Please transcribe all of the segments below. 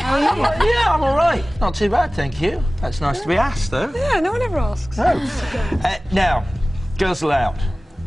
yeah, I'm all right. Not too bad, thank you. That's nice to be asked, though. Yeah, no one ever asks. No. Uh, now, Girls Aloud,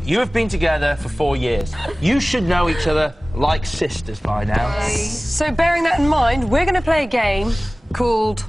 you have been together for four years. You should know each other like sisters by now. So, bearing that in mind, we're going to play a game called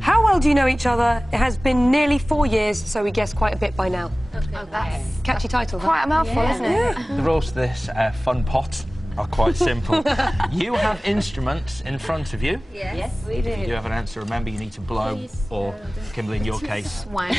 How Well Do You Know Each Other? It has been nearly four years, so we guess quite a bit by now. That's Catchy title, huh? quite a mouthful, isn't it? Yeah. The rules to this uh, fun pot are quite simple. you have instruments in front of you. Yes, we do. You have an answer. Remember, you need to blow, or Kimberley, in your case, Wine.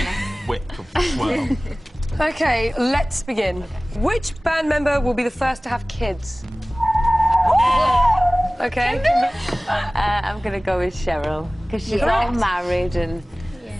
whip, swirl. Okay, let's begin. Which band member will be the first to have kids? Okay. Uh, I'm going to go with Cheryl because she's Correct. all married and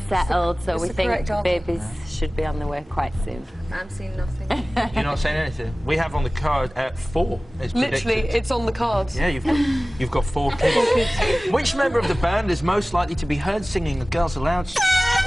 settled, so It's we think correct answer. babies should be on the way quite soon. I'm seeing nothing. You're not saying anything. We have on the card uh, four. It's Literally, predicted. it's on the cards. Yeah, you've got, you've got four kids. Which member of the band is most likely to be heard singing a Girls Aloud?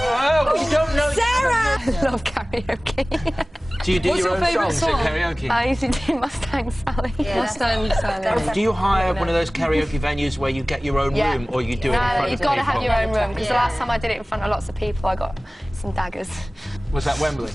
Oh, you don't know. Sarah. I love karaoke. Do you do What's your, your own favourite songs song? at karaoke? I used to do Mustang Sally. Mustang Sally. do you hire one of those karaoke venues where you get your own Yeah. room, or you do it in No, front you've got to have your own room because the last time I did it in front of lots of people, I got some daggers. Was that Wembley?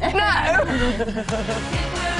Which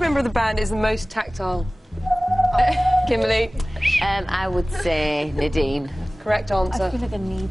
member of the band is the most tactile? Kimberley, Um, I would say Nadine. correct answer.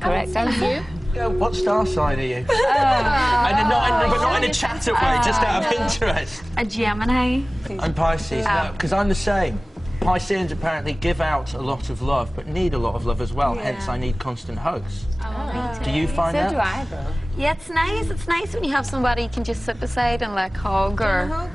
Correct answer? Yeah, what star sign are you? Ah. and not in, but not in a ah. chatter way, just out of ah. interest. A Gemini. I'm Pisces, no, because I'm the same. Pisceans apparently give out a lot of love, but need a lot of love as well. Hence, I need constant hugs. Oh, do you find So that? do I, though. Yeah, it's nice. It's nice when you have somebody you can just sit beside and like hug or.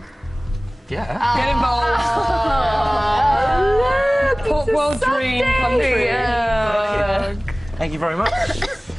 Yeah. Get involved. Popworld dream come true. Thank you very much.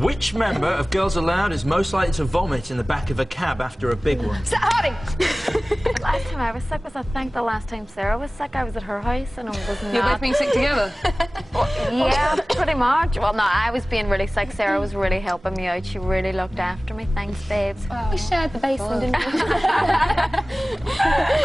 Which member of Girls Aloud is most likely to vomit in the back of a cab after a big one? Howdy! Last time I was sick was I think the last time Sarah was sick. I was at her house and I was not... You're both being sick together. yeah, pretty much. Well, no, I was being really sick. Sarah was really helping me out. She really looked after me. Thanks, babes. We shared the basement, didn't we?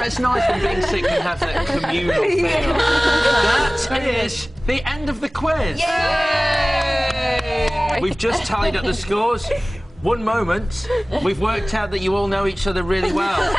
It's nice when being sick you have that communal feel. That is the end of the quiz. We've just tallied up the scores. One moment, we've worked out that you all know each other really well.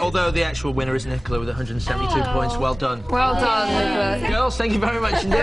Although the actual winner is Nicola with 172 points. Well done. Well done, Nicola. Girls, thank you very much indeed.